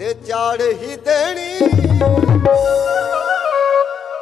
ਤੇ ਚਾੜ ਹੀ ਦੇਣੀ।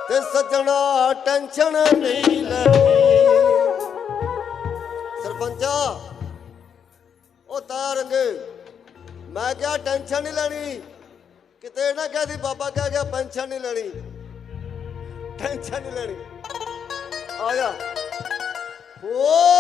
ਤੇ ਸੱਜਣਾ ਟੈਨਸ਼ਨ ਨਹੀਂ ਲੈਣੀ। ਸਰਪੰਚਾ, ਉਹ ਤਾਰੰਗ ਮੈਂ ਕਿਹਾ ਟੈਨਸ਼ਨ ਨਹੀਂ ਲੈਣੀ। ਕਿਤੇ ਨਾ ਕਹਦੀ ਬਾਬਾ ਕਹਿ ਗਿਆ ਪੈਨਸ਼ਨ ਨਹੀਂ ਲੈਣੀ। ਟੈਨਸ਼ਨ ਨਹੀਂ ਲੈਣੀ। ਆ ਜਾ। ਜੇ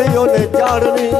ਗੁੱਡੀ ਉਹਨੇ ਝਾੜਨੀ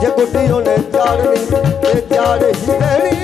ਜੇ ਗੁੱਡੀ ਉਹਨੇ ਝਾੜਨੀ ਤੇ ਝਾੜ ਹੀ ਦੇਣੀ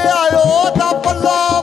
ਫੜਿਆ ਉਹਦਾ ਪੱਲਾ।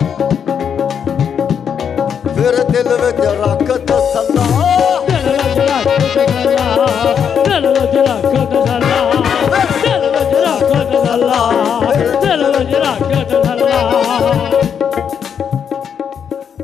ਫਿਰ ਦਿਲ ਵਿੱਚ ਰੱਖ ਤਸੱਲਾ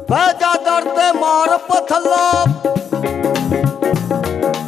ਬਹਿ ਜਾ ਦਰ ਤੇ ਮਾਰ ਪਥੱਲਾ।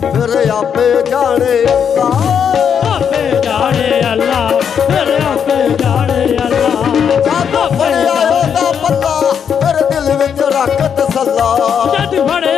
ਫਿਰ ਆਪੇ ਜਾਣੇ ਅੱਲਾ ਤਸੱਲਾ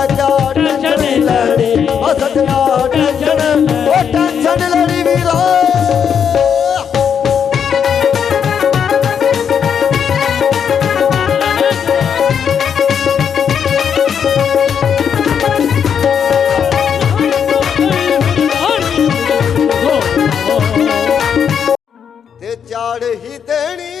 ਤੇ ਹੀ ਦੇਣੀ।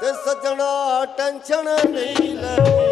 ਤੇ ਸੱਜਣਾ ਟੈਨਸ਼ਨ ਨਹੀਂ ਲੈਣੀ।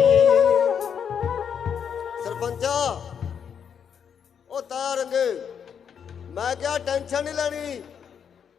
ਸਰਪੰਚਾ, ਉਹ ਤਾਰੰਗ, ਮੈਂ ਕਿਹਾ ਟੈਨਸ਼ਨ ਨਹੀਂ ਲੈਣੀ।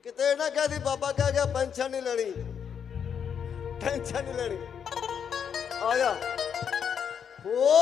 ਕਿਤੇ ਨਾ ਕਹਦੀ ਬਾਬਾ ਕਹਿ ਗਿਆ ਪੈਨਸ਼ਨ ਨਹੀਂ ਲੈਣੀ। ਟੈਨਸ਼ਨ ਨਹੀਂ ਲੈਣੀ। ਆ ਜਾ। ਓ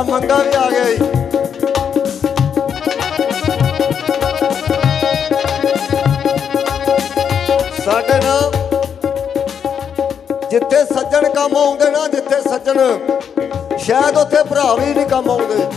ਲੈ ਮੰਗਾ ਵੀ ਆ ਗਿਆ ਜੀ। ਸਾਡੇ ਨਾਲ ਜਿੱਥੇ ਸੱਜਣ ਕੰਮ ਆਉਂਦੇ ਨਾ, ਜਿੱਥੇ ਸੱਜਣ, ਸ਼ਾਇਦ ਉੱਥੇ ਭਰਾ ਵੀ ਨਹੀਂ ਕੰਮ ਆਉਂਦੇ।